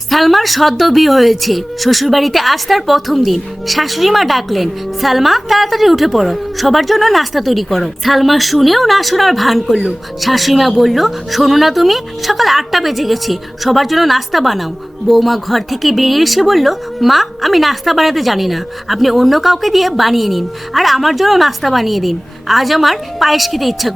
সালমার সদ্য বিয়ে হয়েছে। শ্বশুরবাড়িতে আজ তার প্রথম দিন। শাশুড়ি মা ডাকলেন, সালমা, তাড়াতাড়ি উঠে পড়ো। সবার জন্য নাস্তা তৈরি করো। সালমা শুনেও না শোনার ভান করল। শাশুড়ি মা বলল, শোনো না তুমি সকাল আটটা বেজে গেছে। সবার জন্য নাস্তা বানাও। বৌমা ঘর থেকে বেরিয়ে এসে বলল, মা, আমি নাস্তা বানাতে জানি না। আপনি অন্য কাউকে দিয়ে বানিয়ে নিন আর আমার জন্য নাস্তা বানিয়ে দিন। আজ আমার পায়েস খেতে ইচ্ছা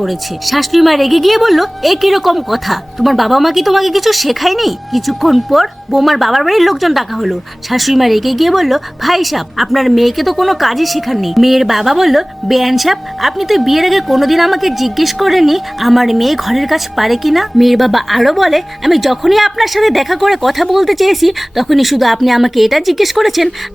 করেছে। শাশুড়ি মা রেগে গিয়ে বলল, এ কীরকম কথা? তোমার বাবা মা কি তোমাকে কিছু শেখায়নি? কিছুক্ষণ পর বৌমার বাবার বাড়ির লোকজন ডাকা হলো। শাশুড়ি মা রেগে গিয়ে বলল, ভাই সাহেব আপনার মেয়েকে তো কোনো কাজই শেখাননি মেয়ের বাবা বলল, বেয়ান সাহেব আপনি তো বিয়ের আগে কোনোদিন আমাকে জিজ্ঞেস করেননি আমার মেয়ে ঘরের কাজ পারে কিনা? মেয়ের বাবা আরও বলে, আমি যখনই আপনার সাথে দেখা করে কথা বলতে চেয়েছি, তখনই শুধু আপনি আমাকে এটা জিজ্ঞেস করেছেন,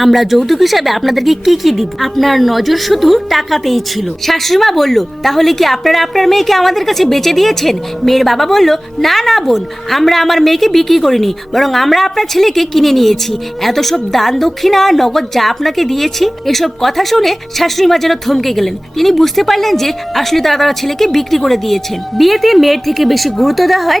আমরা যৌতুক হিসাবে আপনাদেরকে কি কি দিব? আপনার নজর শুধু টাকাতেই ছিল। শাশুড়িমা বলল, তাহলে কি আপনারা আপনার মেয়েকে আমাদের কাছে বেচে দিয়েছেন? মেয়ের বাবা বলল, না না বোন, আমরা আমার মেয়েকে বিক্রি করিনি, বরং আমরা আপনার ছেলেকে কিনে নিয়েছি। এত সব দান, দক্ষিণা আর নগদ যা আপনাকে দিয়েছি, এসব কথা শুনে শাশুড়ি মা যেন থমকে গেলেন। তিনি বুঝতে পারলেন যে আসলে তারা তারা ছেলেকে বিক্রি করে দিয়েছেন। বিয়েতে মেয়ের থেকে বেশি গুরুত্ব দেওয়া হয়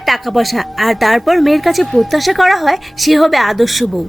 টাকা পয়সা। আর তারপর মেয়ের কাছে প্রত্যাশা করা হয় সে হবে আদর্শ বউ।